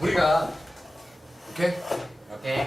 우리가 오케이 오케이.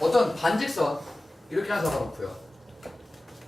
어떤 반직선 이렇게 하나 잡아놓고요.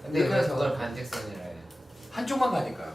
근데 이렇게 왜 해서 그걸 반직선이라 해? 한쪽만 가니까요.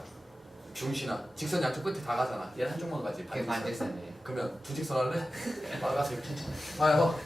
중심이나 직선 양쪽 끝에 다 가잖아. 얘 한쪽만 가지. 그게 반직선. 반직선이에요. 그러면 두 직선 할래? 나가서 이렇게 봐요.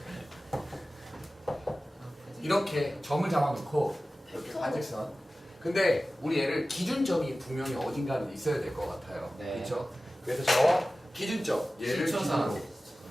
이렇게 점을 잡아놓고 이렇게 반직선. 근데 우리 얘를 기준점이 분명히 어딘가는 있어야 될 것 같아요. 네. 그렇죠? 그래서 저 기준점 얘를 시초선. 기준으로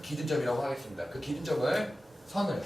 기준점이라고 하겠습니다. 그 기준점을 선을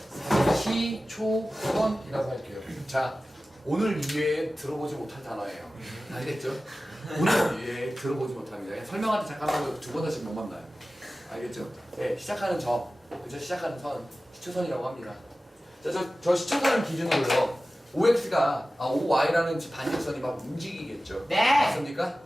시 초 선이라고 할게요. 자, 오늘 이외에 들어보지 못할 단어예요. 알겠죠? 오늘 이외에 들어보지 못합니다. 설명할 때 잠깐만 두번 다시 못 만나요. 알겠죠? 네, 시작하는 점, 그죠? 시작하는 선, 시초선이라고 합니다. 자, 저, 저 시초선을 기준으로요. OX가 아, OY라는 반직선이 막 움직이겠죠. 네. 맞습니까?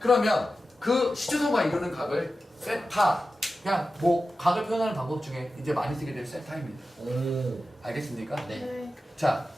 그러면 그 시초선과 이루는 각을 세타 그냥 뭐 각을 표현하는 방법 중에 이제 많이 쓰게 될 세타입니다. 오. 알겠습니까? 네. 네. 자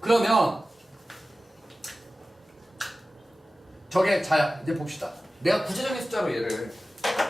그러면 저게 자 이제 봅시다. 내가 구체적인 숫자로 얘를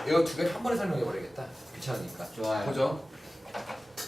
이거 두 개를 한 번에 설명해 버리겠다. 귀찮으니까. 좋아요. 보죠.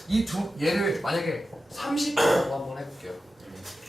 이 두 얘를 만약에 30도라고 한번 해볼게요.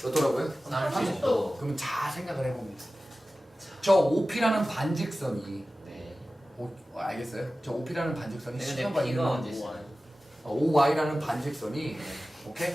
어떠라고요? 30도. 그럼 잘 생각을 해봅니다. 저 OP라는 반직선이 네. 오, 어, 알겠어요? 저 OP라는 반직선이 근데 시간과 P가 이루는 언제 있어요? OY라는 반직선이 오케이?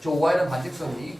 저 OY라는 반직선이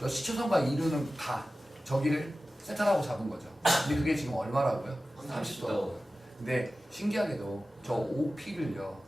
저 시초선과 이루는 다 저기를 세타라고 잡은 거죠. 근데 그게 지금 얼마라고요? 30도. 근데 신기하게도 저 OP를요,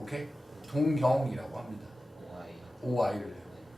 오케이? 동경이라고 합니다. 오아이. OI를요.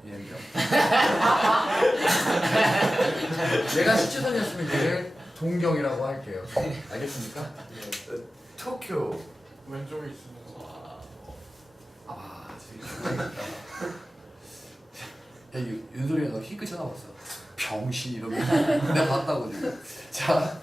얘는요. 내가 시초선이었으면 얘를 동경이라고 할게요. 알겠습니까? 어, 도쿄. 왼쪽에 있으면 아, 진짜. 야, 유- 윤소리가 너 희끗 쳐다봤어. 병신 이러면 내가 봤다고 지금. 자,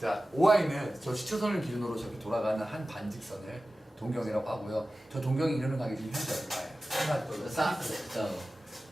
자, OI는 저 시초선을 기준으로 저렇게 돌아가는 한 반직선을 동경이라고 하고요. 저 동경이 이루는 각이 지금 현재 얼마예요? 하나, 둘, 셋. 싸. 저.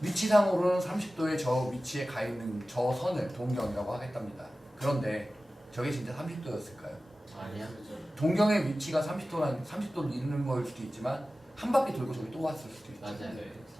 위치상으로는 30도의 저 위치에 가 있는 저 선을 동경이라고 하겠답니다. 그런데 저게 진짜 30도였을까요? 아니야. 동경의 위치가 30도란 30도를 이루는 거일 수도 있지만 한 바퀴 돌고 저기 또 왔을 수도 있죠. 맞아요.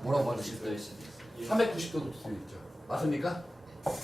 뭐라고? 90도일 수도 있어. 390도도 될수 있죠. 맞습니까?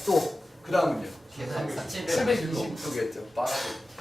또 그 다음은요. 계산 720. 720도겠죠. 빠르게.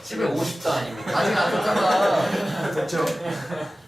750도 아닙니까? 아직 안 썼잖아. 그렇죠.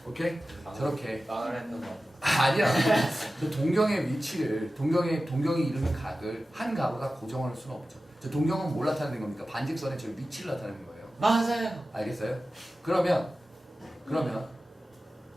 오케이. 저렇게 나를 했는 거. 아니야. 저 동경의 위치를 동경의 동경이 이루는 각을 한 각으로 고정할 수는 없죠. 저 동경은 뭘 나타내는 겁니까? 반직선의 저 위치를 나타내는 거예요. 맞아요. 알겠어요? 그러면 그러면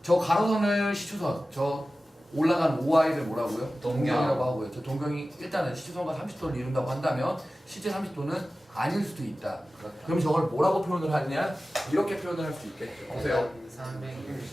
저 가로선을 시초선 저 올라간 OI를 뭐라고요? 동경. 동경 이라고 하고요. 저 동경이 일단은 시초선과 30도를 이룬다고 한다면 실제 30도는 아닐 수도 있다. 그럼 저걸 뭐라고 표현을 하느냐? 이렇게 표현을 할 수 있겠죠. 보세요. 360.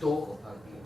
360도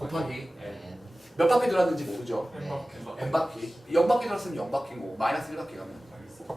곱하기. 곱하기 N. 몇 바퀴 돌았는지 모르죠. 네. n 바퀴. 0 바퀴 돌았으면 0 바퀴인 거고 마이너스 1 바퀴 가면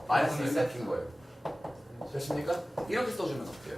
마이너스 1 바퀴인 거예요. 됐습니까? 이렇게 써주면 어때요?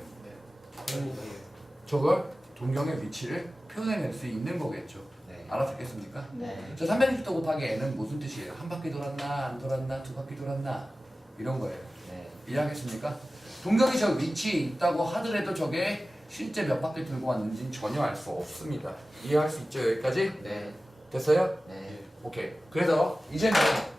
저걸 동경의 위치를 표현해낼 수 있는 거겠죠. 네. 알아듣겠습니까? 네. 저 360도 곱하기 n은 무슨 뜻이에요? 한 바퀴 돌았나 안 돌았나 두 바퀴 돌았나 이런 거예요. 네. 이해하겠습니까? 동경이 저 위치에 있다고 하더라도 저게 실제 몇 바퀴 돌고 왔는지는 전혀 알 수 없습니다. 이해할 수 있죠 여기까지? 네. 됐어요? 네. 오케이. 그래서 이제는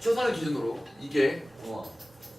초선을 기준으로 이게 우와.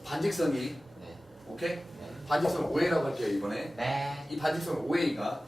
반직선이 네. 오케이? 네. 반직선 OA라고 할게요 이번에. 네. 이 반직선 OA가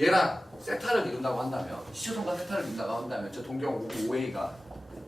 얘랑 세타를 이룬다고 한다면 시초선과 세타를 이룬다고 한다면 저 동경 OA가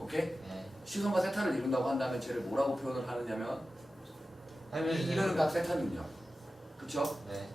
오케이? 네. 시선과 세타를 이룬다고 한다면 쟤를 뭐라고 표현을 하느냐면 이르는 각 세타는요. 그쵸? 네.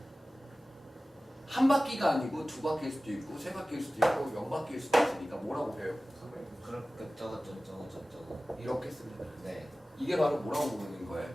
한 바퀴가 아니고 두 바퀴일 수도 있고 세 바퀴일 수도 있고 영 바퀴일 수도 있으니까 뭐라고 해요? 그렇게 저거 저거 저거 저거. 이렇게 씁니다. 네. 이게 바로 뭐라고 부르는 거예요?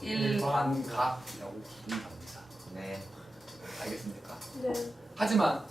일반각이라고 부른답니다. 네. 알겠습니까? 네. 하지만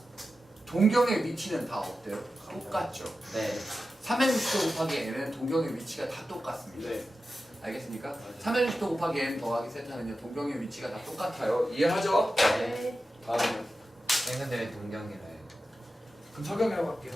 동경의 위치는 다 어때요? 똑같죠. 네. 360도 곱하기 n은 동경의 위치가 다 똑같습니다. 네. 알겠습니까? 360도 곱하기 n 더하기 세타는요 동경의 위치가 다 똑같아요. 이해하죠? 네. 다음은요. 네, 근데 왜 동경이라 해요? 그럼 석영이라고 할게요.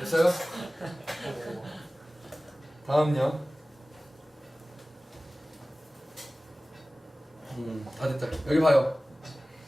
됐어요? 다음요. 음, 다 됐다. 여기 봐요.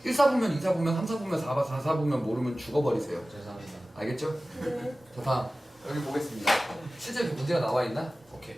1, 4분면, 2, 4분면, 3, 4분면, 4, 4, 4분면 모르면 죽어버리세요. 죄송합니다. 알겠죠? 네. 자, 다음. 여기 보겠습니다. 실제 그 문제가 나와 있나? 오케이.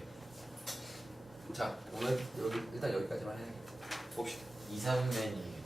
자, 오늘 여기, 일단 여기까지만 해야겠다. 봅시다. 이삼면이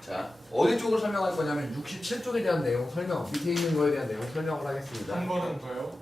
자, 어디 쪽을 설명할 거냐면 67쪽에 대한 내용 설명, 밑에 있는 거에 대한 내용 설명을 하겠습니다. 한 번은 더요?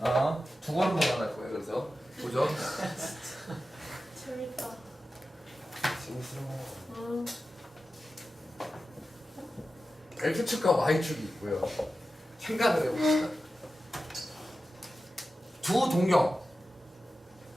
아, 두 번은 더 나갈 거예요. 그래서 보죠. 재밌다. 징스러워. 아, X축과 Y축이 있고요. 생각을 해봅시다. 두 동경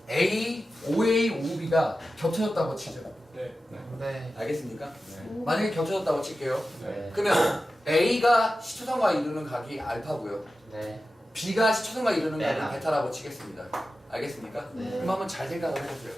A, OA, OB가 겹쳐졌다고 치죠. 네. 네. 알겠습니까? 네. 만약에 겹쳐졌다고 칠게요. 네. 그러면 A가 시초선과 이루는 각이 알파고요. 네. B가 시초선과 이루는 각은 베타. 베타라고 치겠습니다. 알겠습니까? 네. 그럼 한번 잘 생각을 해보세요.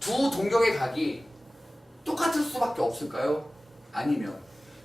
두 동경의 각이 똑같을 수밖에 없을까요? 아니면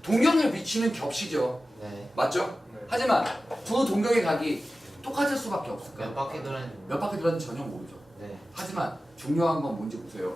동경의 위치는 겹치죠. 네. 맞죠? 네. 하지만 두 동경의 각이 똑같을 수밖에 없을까요? 몇 바퀴 돌았는지. 몇 바퀴 돌았는지 전혀 모르죠. 네. 하지만 중요한 건 뭔지 보세요.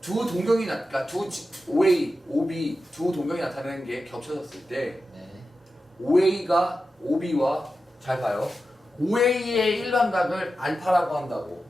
두 동경이 나, 그러니까 두 지- OA, OB 두 동경이 나타나는 게 겹쳐졌을 때 네. OA가 OB와 잘 봐요. OA의 일반각을 알파라고 한다고.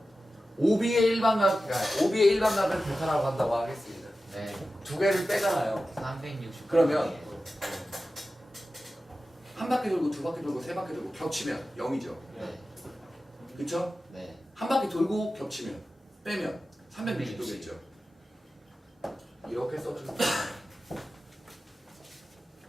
OB의 일반각, 그러니까 OB의 일반각을 베타라고 한다고 하겠습니다. 네. 두 개를 빼잖아요. 360. 그러면 한 바퀴 돌고 두 바퀴 돌고 세 바퀴 돌고 겹치면 0이죠. 네. 그렇죠? 네. 한 바퀴 돌고 겹치면 빼면 360도겠죠. 이렇게 써주면 돼요.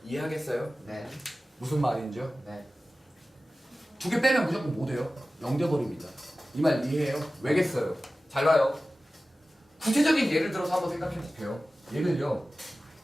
이해하겠어요? 네. 무슨 말인지요? 네. 두 개 빼면 무조건 못 돼요. 0 돼버립니다. 이 말 이해해요? 왜겠어요? 잘 봐요. 구체적인 예를 들어서 한번 생각해 볼게요. 얘를요.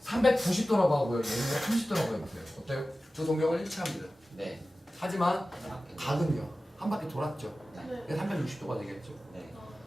390도라고 하고요. 얘를 30도라고 해보세요. 어때요? 두 동경을 일치합니다. 네. 하지만 한 바퀴. 각은요. 한 바퀴 돌았죠. 네. 그래서 360도가 되겠죠. 네.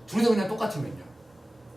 둘이서 그냥 똑같으면요.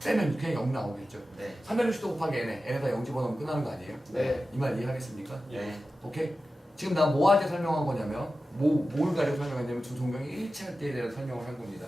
빼면 그냥 0 나오겠죠. 네. 360도 곱하기 n에 n에다 0 집어넣으면 끝나는 거 아니에요? 네. 이 말 이해하겠습니까? 네. 오케이? 지금 나뭐할때 설명한 거냐면 뭐, 뭘 가지고 설명했냐면 두 동경이 일치할 때에 대한 설명을 한 겁니다.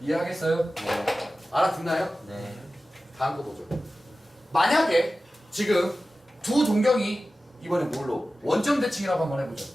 이해하겠어요? 네. 알아듣나요? 네. 다음 거 보죠. 만약에 지금 두 동경이 이번에 뭘로 원점 대칭이라고 한번 해보죠.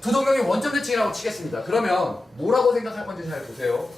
두 동경이 원점 대칭이라고 치겠습니다. 그러면 뭐라고 생각할 건지 잘 보세요.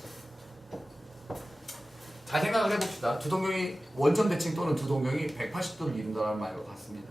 잘 생각을 해봅시다. 두 동경이 원점 대칭 또는 두 동경이 180도를 이룬다는 말과 같습니다.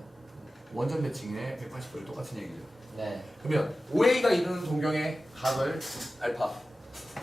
원점 대칭에 180도를 똑같은 얘기죠. 네. 그러면 OA가 이루는 동경의 각을 알파,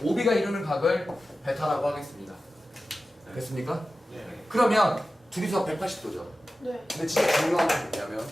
OB가 이루는 각을 베타라고 하겠습니다. 됐습니까? 네. 그러면 둘이서 180도죠. 네. 근데 진짜 중요한 건 뭐냐면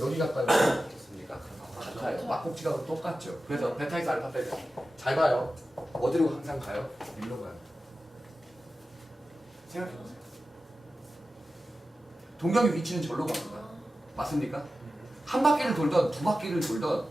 여기 가까이 어떻습니까? 같아요. 막국지가 똑같죠. 그래서 베타에서 알파 빼면 잘 봐요. 어디로 항상 가요? 일로 가요. 생각해보세요. 동경의 위치는 절로 갑니다. 맞습니까? 한 바퀴를 돌던 두 바퀴를 돌던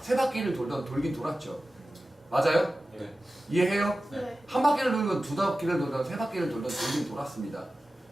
세 바퀴를 돌던 돌긴 돌았죠. 맞아요? 네. 이해해요? 네. 한 바퀴를 돌던 두 바퀴를 돌던 세 바퀴를 돌던 돌긴 돌았습니다.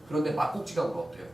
그런데 막국지각으로 어때요?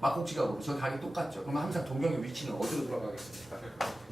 막국지각으로 저 각이 똑같죠. 그러면 항상 동경의 위치는 어디로 돌아가겠습니까?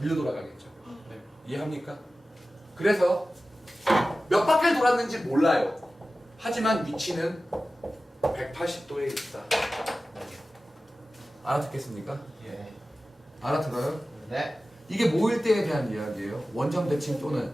위로 돌아가겠죠. 네. 이해합니까? 그래서 몇 바퀴를 돌았는지 몰라요. 하지만 위치는 180도에 있다. 알아듣겠습니까? 네. 알아들어요? 네. 이게 모일 때에 대한 이야기예요. 원점 대칭 또는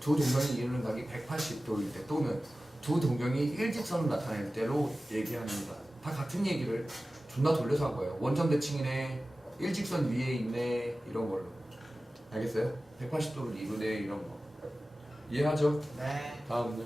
두 동경이 이루는 각이 180도일 때 또는 두 동경이 일직선을 나타낼 때로 얘기합니다. 다 같은 얘기를 존나 돌려서 한 거예요. 원점 대칭이네, 일직선 위에 있네 이런 걸로. 알겠어요? 180도를 이루네 이런 거. 이해하죠? 네. 다음은요.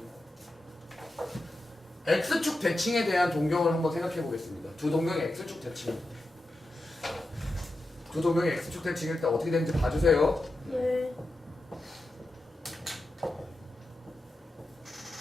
X축 대칭에 대한 동경을 한번 생각해 보겠습니다. 두 동경의 X축 대칭. 두 동경의 X축 대칭일 때 어떻게 되는지 봐주세요. 네.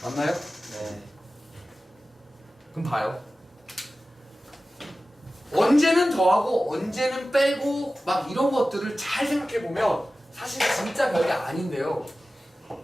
맞나요? 네. 그럼 봐요. 언제는 더하고 언제는 빼고 막 이런 것들을 잘 생각해 보면 사실 진짜 별게 아닌데요.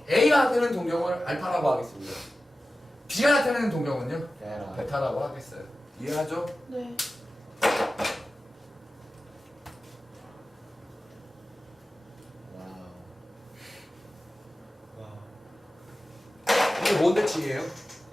A가 나타내는 동경을 알파라고 하겠습니다. B가 나타내는 동경은요? 베타라고 하겠어요. 이해하죠? 네. 와우. 와. 이게 뭔 대칭이에요?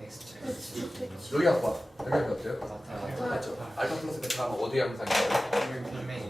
엑스트. X축 여기 갖고 와. 여기 하면 어때요? 하면 어디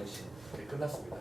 일시. 네, 끝났습니다.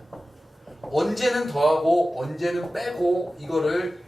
언제는 더하고 언제는 빼고 이거를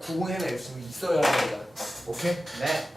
구분해낼 수 있어야 합니다. 오케이? 네.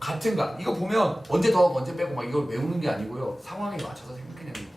같은 가 이거 보면 언제 더하고 언제 빼고 막 이걸 외우는 게 아니고요. 상황에 맞춰서 생각해내는 겁니다.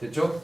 됐죠?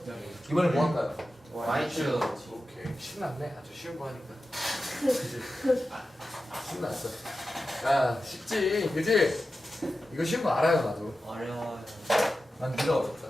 이번에 뭐 할까요? Y축. 오케이 신났네 아주 쉬운 거 하니까 그지 신났어 야 쉽지 그지 이거 쉬운 거 알아요 나도 어려워요. 난 네가 어렵다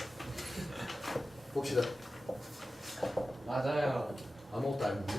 봅시다 맞아요. 아무것도 아닌데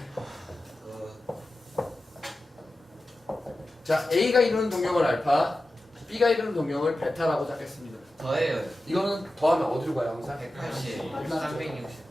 그자 A가 이루는 동경을 알파 B가 이루는 동경을 베타라고 잡겠습니다 더해요. 이거는 더하면 어디로 가요 항상? 180, 끝났죠 360.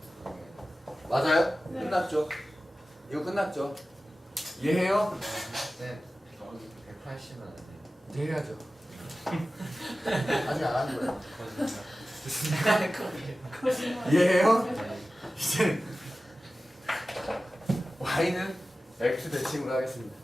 맞아요? 네. 끝났죠 이거 끝났죠 이해해요? 네. 180은 안 돼요. 이제 해야죠 아직 안한 거예요 거짓말. 이해해요? 네. 이제 y는 x 대칭으로 하겠습니다.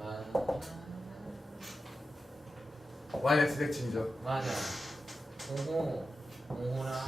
아, y는 x 대칭이죠. 맞아. 오호. 오호라.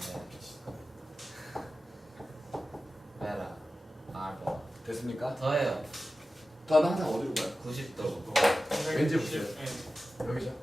네. 메라. 아버. 됐습니까? 더해요. 더하면 항상 어디로 가요? 90도. 왠지 보세요. 여기죠.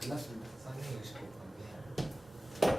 끝났습니다. 360도 관계.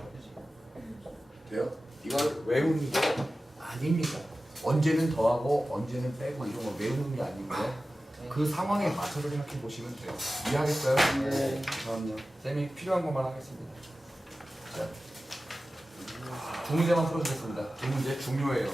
돼요? 이걸 외우는 게 아닙니다. 언제는 더하고 언제는 빼고 이런 거 외우는 게 아니고요. 그 상황에 맞춰서 생각해 보시면 돼요. 이해하겠어요? 네. 그럼요. 쌤이 필요한 것만 하겠습니다. 자, 두 문제만 풀어주겠습니다. 두 문제 중요해요.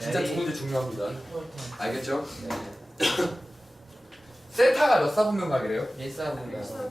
진짜 두 문제 중요합니다. 알겠죠? 네. 세타가 몇 사분면각이래요? 1사분면.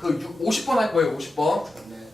그 6, 50번 할 거예요. 50번. 네.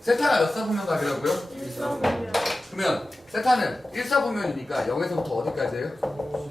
세타가 몇 사분면각이라고요? 일사분면. 그러면 세타는 1사분면이니까 0에서부터 어디까지예요?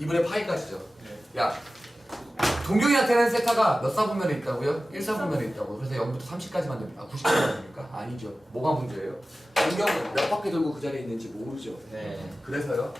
2분의 파이까지죠. 야, 동경이한테는 세타가 몇 사분면에 있다고요? 1사분면에 있다고. 그래서 0부터 30까지만 됩니다. 아, 90까지 됩니까? 아니죠. 뭐가 문제예요? 동경은 몇 바퀴 돌고 그 자리에 있는지 모르죠. 네. 그래서요.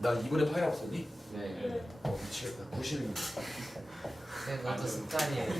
나 2분의 파이라고 썼니? 네. 네. 어, 미치겠다. 90입니다. 네, 그것도 숫자리에요.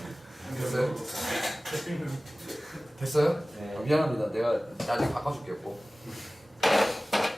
됐어요? 됐어요? 네. 아, 미안합니다. 내가 나중에 바꿔줄게요. 꼭.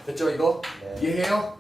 됐죠 이거? 네. 이해해요?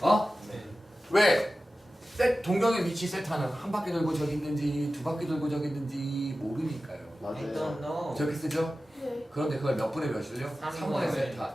어? 네. 왜? 세, 동경의 위치 세타는 한 바퀴 돌고 저기 있는지 두 바퀴 돌고 저기 있는지 모르니까요. I don't know. 저렇게 쓰죠? 네. 그런데 그걸 몇 분의 몇이요? 3분의 세타.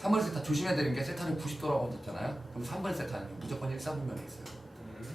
3분의 세타 조심해야 되는 게 세타는 90도라고 했잖아요. 그럼 3분의 세타는 무조건 1, 4분면에 있어요.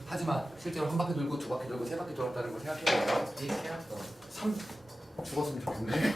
하지만 실제로 한 바퀴 돌고 두 바퀴 돌고 세 바퀴 돌았다는 걸 생각해보면 이 캐릭터. 3 죽었으면 좋겠네.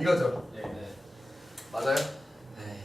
이거죠. 네. 맞아요? 네.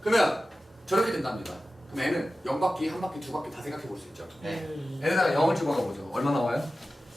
그러면 저렇게 된답니다. 그럼 얘는 0바퀴, 한 바퀴, 두 바퀴 다 생각해 볼 수 있죠. 네. 얘네다가 0을 집어넣어 보죠. 얼마 나와요?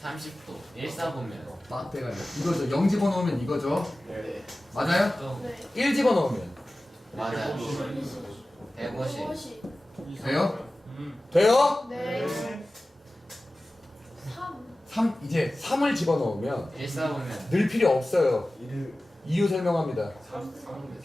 30도. 1사분면. 딱 돼가요. 이거죠. 0 집어넣으면 이거죠. 네. 맞아요? 또. 네. 1 집어넣으면 맞아요. 150. 150. 돼요? 돼요? 네. 3. 3 이제 3을 집어넣으면 1사분면. 늘 필요 없어요. 이유 설명합니다.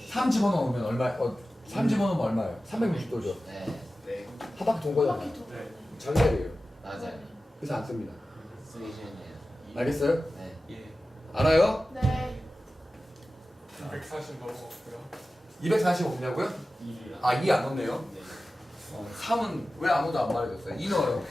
3 집어넣으면 얼마? 어, 3 집어넣으면 얼마예요? 360도죠. 네. 한 바퀴 돈 거잖아요. 장자리예요. 맞아요. 그래서 안 씁니다. 쓰이션이에요. 알겠어요? 네. 알아요? 네. 140 넘어갔고요. 245냐고요? 아, 2안 넣네요. 어, 3은 왜 아무도 안 말해줬어요? 2 넣어요.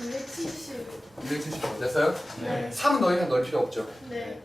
270. 275 됐어요? 네. 3은 더 이상 넣을 필요 없죠. 네.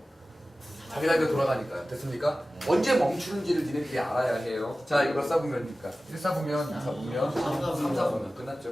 자기 다리로 돌아가니까요. 됐습니까? 언제 멈추는지를 니네들이 알아야 해요. 자, 이거 몇 사분면입니까? 1 사분면, 2 사분면, 3 사분면 끝났죠.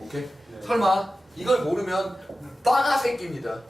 오케이? 설마 이걸 모르면 빠가 새끼입니다.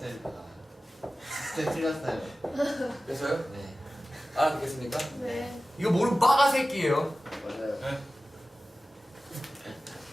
죄 아. 쌤 틀렸어요. 됐어요? 네. 알아듣겠습니까? 네. 이거 모르면 빠가 새끼예요. 맞아요.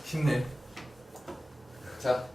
힘내. 자,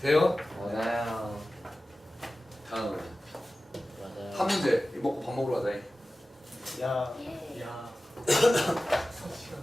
돼요? 맞아요. 다음. 맞아요. 한 문제 이거 먹고 밥 먹으러 가자. 야. 예. 야. 4시간은 2시간.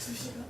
2시간?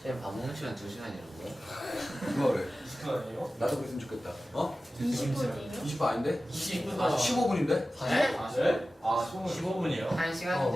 쌤밥 먹는 시간 2시간이라고요? 누가 그래? 20분이에요? 나도 그랬으면 좋겠다. 어? 20분이에요? 20분 아닌데? 20분 아 15분인데? 네? 아, 네? 아, 15분이요? 1시간이죠.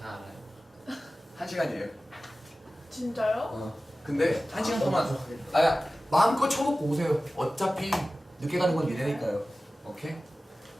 다 알아요. 한 시간이에요. 진짜요? 어. 근데 한 시간 동안 아야 마음껏 쳐먹고 오세요. 어차피 늦게 가는 건 니네니까요. 오케이?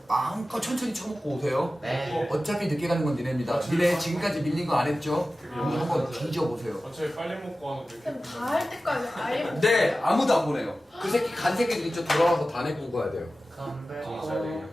마음껏 천천히 쳐먹고 오세요. 네. 어차피 늦게 가는 건 니네입니다. 니네 지금까지 밀린 거 안 했죠? 그게 오늘 한번 뒤져보세요. 어차피 빨리 먹고 와서 늦게 쌤다할 때까지 아예 못 네, 아무도 안 보내요. 그 새끼 간 새끼들 있죠? 돌아와서 다 내고 가야 돼요. 컴백. 정말 돼요.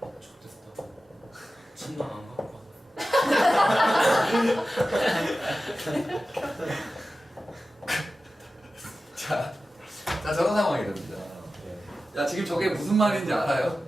좋겠다. 침도 안 갖고 자, 자 저런 상황이 됩니다. 야 지금 저게 무슨 말인지 알아요?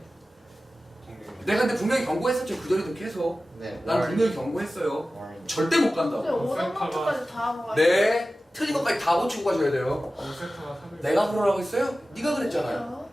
내가 근데 분명히 경고했었죠. 그 전에도 계속. 네. 난 분명히 경고했어요. 절대 못 간다고. 것까지 다 하고 가요. 네, 틀린 것까지 다 고치고 가셔야 돼요. 5세트가 300. 내가 그러라고 했어요? 네가 그랬잖아요.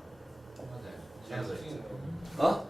제가 어?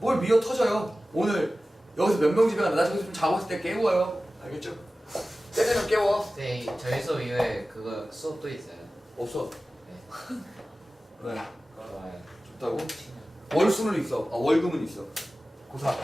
뭘 미어 터져요? 오늘 여기서 몇 명 집에 가나? 나 저기서 좀 자고 있을 때 깨워요. 알겠죠? 때되면 깨워. 네, 저희 수업 이후에 그거 수업도 있어요. 없어. 왜? 좋아요. 좋다고? 월수는 있어. 아, 월금은 있어. 고사. 어.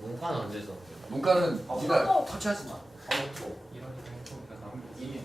문과는 언제 수업? 문과는 어, 네가 상관없- 터치하지 마. 이런 경우가 나면 일이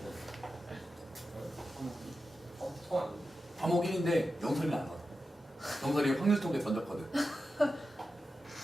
과목인데 영설이 안 와. 영설이 확률 통계 던졌거든.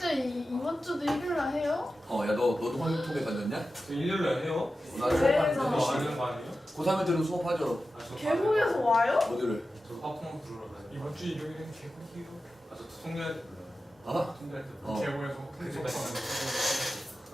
쌤 이, 이번 주도 일요일 날 해요? 어, 야 너 너도 확률 통계 던졌냐? 저 일요일에 해요? 나 왜? 수업하는 저거 어. 아는 거 아니에요? 고3 애들은 수업하죠. 아, 저 계곡에서 와요? 어디를? 저도 화풍 부르러 가요. 이번 주 일요일엔 개국이요. 아, 저 송년회 때 불러요. 어? 송년회 때 어. 불러요. 그때까지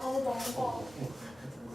아무도 안 봐.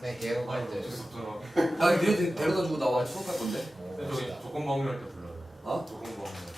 네, 개국할 때. 어쩔 수 없잖아. 야 니네 데려다 주고 나와 수업할 건데. 근데 저기 조건 방문할 때 불러요. 어? 조건 방문할 때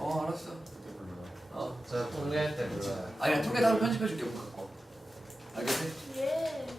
어 알았어. 그때 불러요. 어. 저 통계할 때 불러요. 아니야 통계 따로 편집해 줄게 문과 거. 알겠지?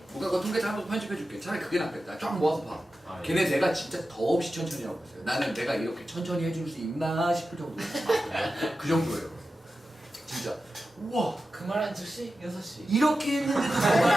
예. 문과 거 통계 따로 편집해줄게. 차라리 그게 낫겠다. 쫙 모아서 봐. 아, 예. 걔네 내가 진짜 더없이 천천히 하고 있어요. 나는 내가 이렇게 천천히 해줄 수 있나 싶을 정도로 봤거든요. 그 정도예요. 진짜. 우와 그 말한 즉시 6시. 이렇게 했는데도 정말.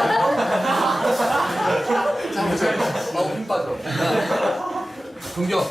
자 보세요. 아우 힘 빠져. 자, 동경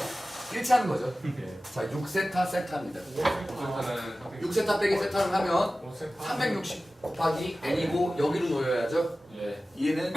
일치하는 거죠. 예. 자 6세타 세타입니다. 어쨌든 6세타 빼기 세타를 하면 5세트. 360 곱하기 n이고 여기로 놓여야죠. 예. 얘는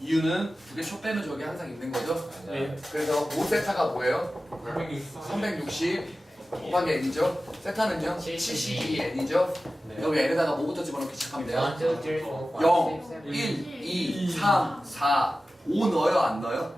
이유는 두개쇼 빼면 저기 항상 있는 거죠. 예. 그래서 5세타가 뭐예요? 364. 360 곱하기 n이죠. 세타는요? 72 n이죠. 네. 여기 n에다가 뭐부터 집어넣기 시작하면 돼요? 1, 2, 3, 4, 5, 0, 6, 1, 2, 3, 4, 5 넣어요? 안 넣어요?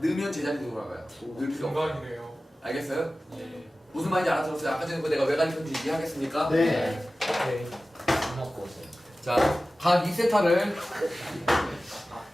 넣으면 제자리로 돌아가요. 넣을 필요 없어. 중간이래요. 알겠어요? 예. 무슨 말인지 알아들었어요? 아까 전에 그 내가 왜 가르쳤는지 이해하겠습니까? 네. 네. 밥 먹고 오세요. 자, 각 2세타를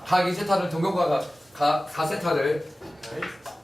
각 2세타를 동경과 각 4세타를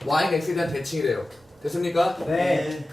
y는 x에 대한 대칭이래요. 됐습니까? 네.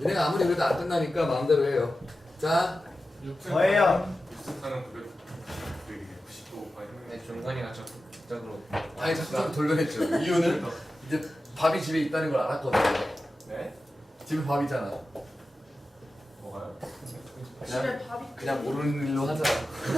얘네가 아무리 그래도 안 끝나니까 마음대로 해요. 자, 저예요. 6세타는 900, 990도 곱하기 네, 중간이가 적극적으로. 아니 자꾸 돌려냈죠. 이유는 이제 밥이 집에 있다는 걸 알았거든요. 네? 집에 밥 있잖아. 집에 밥이 그냥 모르는 일로 하자.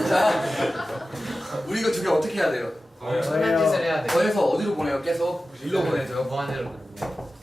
자, 우리 이거 두 개 어떻게 해야 돼요? 천한 짓을 해야 돼. 거에서 어디로 보내요? 계속 일로 보내죠. 무한대로.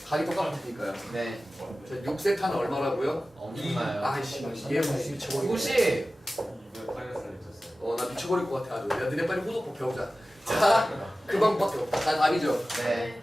각이 똑같으니까요. 네. 자, 6세타는 얼마라고요? 엄청나요. 아이씨, 얘 무슨 미쳐버리겠네. 90. 200 파이너스를 있었어요. 어, 나 미쳐버릴 것 같아 아주. 야, 니네 빨리 호도법 배우자. 자, 그 방법밖에 없다. 다 답이죠. 네.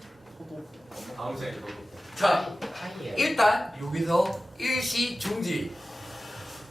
다음 생에 저도 자. 일단 여기서 일시 중지.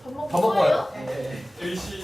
밥 먹고 밥 먹고 와요. 와요? 일시